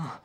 啊